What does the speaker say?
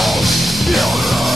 Most